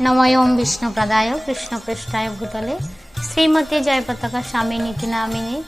নময়ম বিষ্ণুপ্রদায় কৃষ্ণপৃষ্ঠায় ভূতলে। শ্রীমতী জয় পতাকা স্বামী নীতি নামিনী।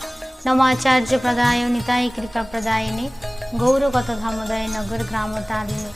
নমাচার্য প্রদায় নিতাই কৃপা প্রদায়িনী গৌরগত ধামোদয় নগর গ্রাম তারিণী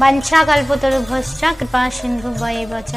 বাঞ্ছা কল্পতরুভশ্চ কৃপা সিন্ধু বয়ে বচ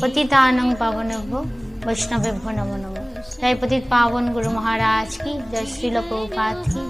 পতিতানং পাবনভ্য বৈষ্ণবেভ্য নমো নমো। জয় পতিত পাবন গুরু মহারাজ কি, জয় শ্রীল প্রভুপাত কি।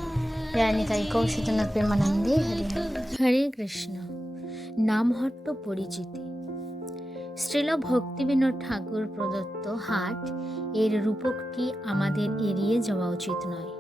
জয় নিতাই কৌশিতনাথ প্রেমানন্দে হরি হরে। কৃষ্ণ। নামহট্ট পরিচিতি। শ্রীল ভক্তিবিনোদ ঠাকুর প্রদত্ত হাট, এর রূপকটি আমাদের এড়িয়ে যাওয়া উচিত নয়।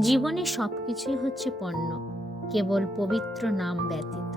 জীবনে সব কিছুই হচ্ছে পণ্য, কেবল পবিত্র নাম ব্যতীত।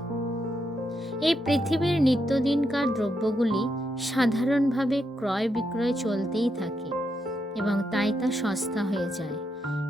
এই পৃথিবীর নিত্যদিনকার দ্রব্যগুলি সাধারণভাবে ক্রয় বিক্রয় চলতেই থাকে এবং তাই তা সস্তা হয়ে যায়।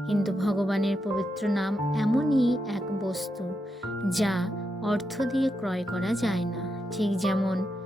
কিন্তু ভগবানের পবিত্র নাম এমনই এক বস্তু যা অর্থ দিয়ে ক্রয় করা যায় না। ঠিক যেমন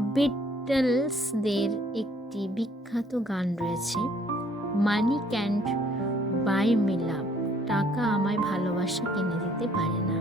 বিটলসদের একটি বিখ্যাত গান রয়েছে money can't buy me love টাকা আমায় ভালোবাসা কিনে দিতে পারে না।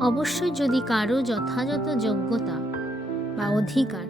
অবশ্যই যদি কারও যথাযথ যোগ্যতা বা অধিকার,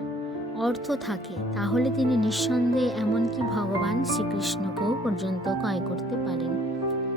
অর্থ থাকে, তাহলে তিনি নিঃসন্দেহে এমনকি ভগবান শ্রীকৃষ্ণকেও পর্যন্ত ক্রয় করতে পারেন।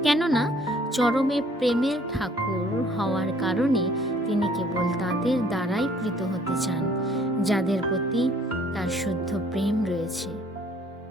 কেননা চরমে প্রেমের ঠাকুর হওয়ার কারণে তিনি কেবল তাদের দ্বারাই কৃত হতে চান, যাদের প্রতি তার শুদ্ধ প্রেম রয়েছে।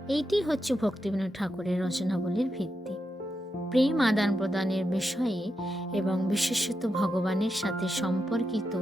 এইটি হচ্ছে ভক্তিবিনোদ ঠাকুরের রচনাবলীর ভিত্তি। প্রেম আদান প্রদানের বিষয়ে এবং বিশেষত ভগবানের সাথে সম্পর্কিত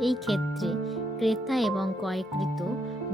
এই ক্ষেত্রে ক্রেতা এবং ক্রয়কৃত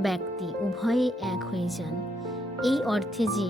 ব্যক্তি উভয়ে এক হয়ে যান। এই অর্থে যে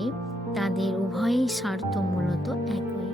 তাদের উভয়ই স্বার্থ মূলত একই।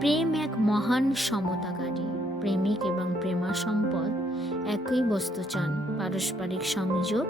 প্রেম এক মহান সমতাকারী, প্রেমিক এবং প্রেমা সম্পদ একই বস্তু চান পারস্পরিক সংযোগ।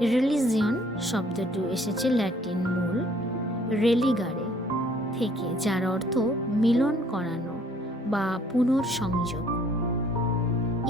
রিলিজিয়ন শব্দটি এসেছে ল্যাটিন মূল রেলিগারে থেকে, যার অর্থ মিলন করানো বা পুনর্সংযোগ।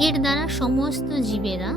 এর দ্বারা সমস্ত জীবেরা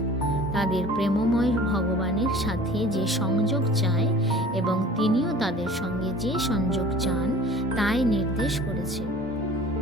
তাদের প্রেমময় ভগবানের সাথে যে সংযোগ চায় এবং তিনিও তাদের সঙ্গে যে সংযোগ চান, তাই নির্দেশ করেছে।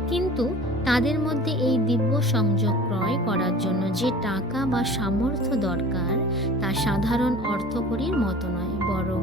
কিন্তু তাদের মধ্যে এই দিব্য সংযোগ ক্রয় করার জন্য যে টাকা বা সামর্থ্য দরকার, তা সাধারণ অর্থকরীর মতো নয়, বরং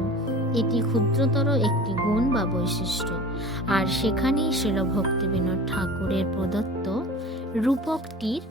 এটি ক্ষুদ্রতর একটি গুণ বা বৈশিষ্ট্য। আর সেখানেই শিল ভক্তিবিনোদ ঠাকুরের প্রদত্ত রূপকটির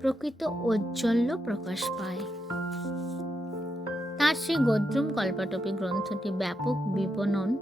প্রকৃত ঔজ্জ্বল্য প্রকাশ পায়। তার সেই গদ্রুম কল্পাটপি গ্রন্থটি ব্যাপক বিপণন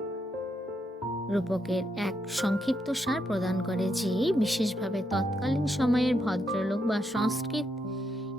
রূপকের এক সংক্ষিপ্ত সার প্রদান করে যে বিশেষভাবে তৎকালীন সময়ের ভদ্রলোক বা সংস্কৃত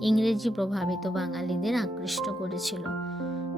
ইংরেজি প্রভাবিত বাঙালিদের আকৃষ্ট করেছিল।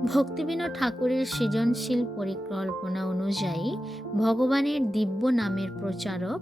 ভক্তিবিনোদ ঠাকুরের সৃজনশীল পরিকল্পনা অনুযায়ী ভগবানের দিব্য নামের প্রচারক,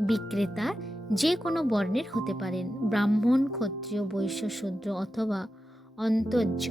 বিক্রেতা যে কোনো বর্ণের হতে পারেন। ব্রাহ্মণ, ক্ষত্রিয়, বৈশ্য, শূদ্র অথবা অন্তর্য।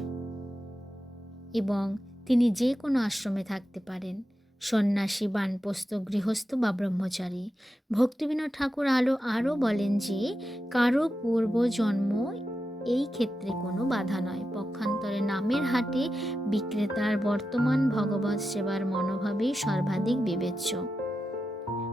এবং তিনি যে কোনো আশ্রমে থাকতে পারেন। সন্ন্যাসী, বানপ্রস্থ, গৃহস্থ বা ব্রহ্মচারী। ভক্তিবিনোদ ঠাকুর আলো আরও বলেন যে, কারও পূর্বজন্ম এই ক্ষেত্রে কোনো বাধা নয়। পক্ষান্তরে নামের হাটে বিক্রেতার বর্তমান ভগবত সেবার মনোভাবেই সর্বাধিক বিবেচ্য।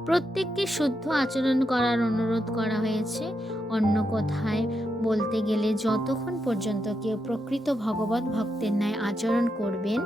প্রত্যেককে শুদ্ধ আচরণ করার অনুরোধ করা হয়েছে। অন্য কথায় বলতে গেলে, যতক্ষণ পর্যন্ত কেউ প্রকৃত ভগবত ভক্তের ন্যায় আচরণ করবেন,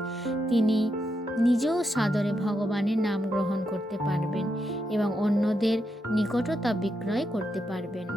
তিনি নিজেও সাদরে ভগবানের নাম গ্রহণ করতে পারবেন এবং অন্যদের নিকটও তা বিক্রয় করতে পারবেন।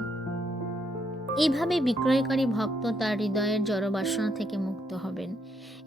এইভাবে বিক্রয়কারী ভক্ত তার হৃদয়ের জড়বাসনা থেকে মুক্ত হবেন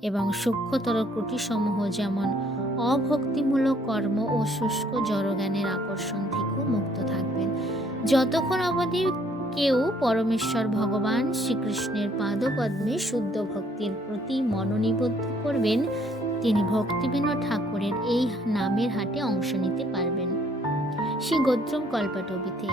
এবং সূক্ষ্মতর ত্রুটিসমূহ যেমন অভক্তিমূলক কর্ম ও শুষ্ক জড়জ্ঞানের আকর্ষণ থেকেও মুক্ত থাকবেন। যতক্ষণ অবধি কেউ পরমেশ্বর ভগবান শ্রীকৃষ্ণের পাদপদ্মে শুদ্ধ ভক্তির প্রতি মনোনিবদ্ধ করবেন, তিনি ভক্তিবিনোদ ঠাকুরের এই নামের হাটে অংশ নিতে পারবেন। শ্রী গোত্রম কল্পটবিতে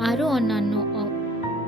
আরও অন্যান্য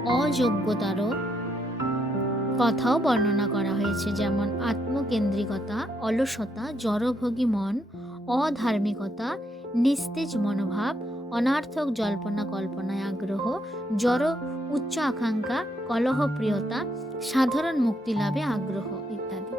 অযোগ্যতারও কথাও বর্ণনা করা হয়েছে, যেমন আত্মকেন্দ্রিকতা, অলসতা, জড়ভোগী মন, অধার্মিকতা, নিস্তেজ মনোভাব, অনার্থক জল্পনা, কল্পনায় আগ্রহ, জড় উচ্চ আকাঙ্ক্ষা, কলহপ্রিয়তা, সাধারণ মুক্তি লাভে আগ্রহ ইত্যাদি।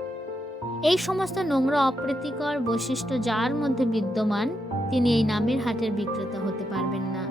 এই সমস্ত নোংরা অপ্রীতিকর বৈশিষ্ট্য যার মধ্যে বিদ্যমান, তিনি এই নামের হাটের বিক্রেতা হতে পারবেন না।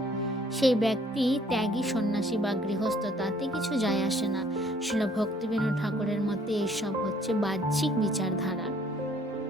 সেই ব্যক্তি ত্যাগী সন্ন্যাসী বা গৃহস্থ, তাতে কিছু যায় আসে না। শিল ভক্তিবিনোদ ঠাকুরের মতে এসব হচ্ছে বাহ্যিক বিচারধারা।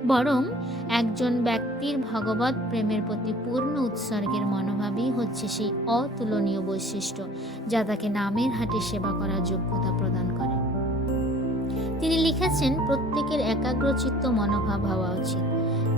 বরং একজন ব্যক্তির ভগবত প্রেমের প্রতি পূর্ণ উৎসর্গের মনোভাবই হচ্ছে সেই অতুলনীয় বৈশিষ্ট্য, যা তাকে নামের হাটে সেবা করার যোগ্যতা প্রদান করে। তিনি লিখেছেন, প্রত্যেকের একাগ্রচিত্ত মনোভাব হওয়া উচিত।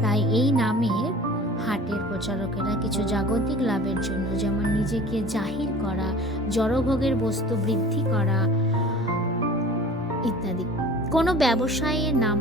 তাই এই নামের হাটের প্রচারকেরা কিছু জাগতিক লাভের জন্য, যেমন নিজেকে জাহির করা জড়ভোগের বস্তু বৃদ্ধি করা ইত্যাদি। কোনো ব্যবসায়ে নাম,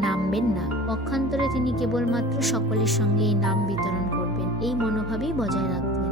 নামবেন না। পক্ষান্তরে তিনি কেবলমাত্র সকলের সঙ্গে এই নাম বিতরণ করবেন। এই মনোভাবেই বজায় রাখবেন।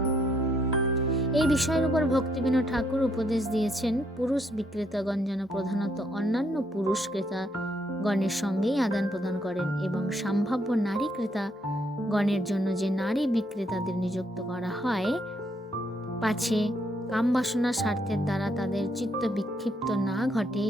এই বিষয়ের উপর ভক্তিবিনোদ ঠাকুর উপদেশ দিয়েছেন, পুরুষ বিক্রেতাগণ যেন প্রধানত অন্যান্য পুরুষ ক্রেতাগণের সঙ্গেই আদান প্রদান করেন এবং সম্ভাব্য নারী ক্রেতাগণের জন্য যে নারী বিক্রেতাদের নিযুক্ত করা হয়, পাছে কামবাসনা স্বার্থের দ্বারা তাদের চিত্ত বিক্ষিপ্ত না ঘটে,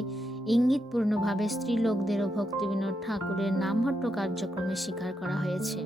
ইঙ্গিতপূর্ণভাবে স্ত্রীলোকদেরও ভক্তিবিনোদ ঠাকুরের নামহট্ট কার্যক্রমে স্বীকার করা হয়েছে।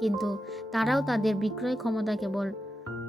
কিন্তু তারাও তাদের বিক্রয় ক্ষমতা কেবল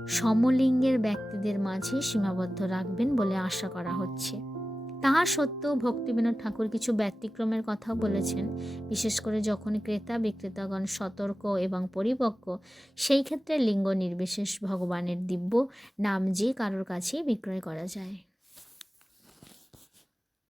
সমলিঙ্গের ব্যক্তিদের মাঝে সীমাবদ্ধ রাখবেন বলে আশা করা হচ্ছে। তাহা সত্ত্বেও ভক্তিবিনোদ ঠাকুর কিছু ব্যতিক্রমের কথাও বলেছেন। বিশেষ করে যখন ক্রেতা, বিক্রেতাগণ সতর্ক এবং পরিপক্ক, সেই ক্ষেত্রে লিঙ্গ নির্বিশেষ ভগবানের দিব্য নাম যে কারোর কাছেই বিক্রয় করা যায়।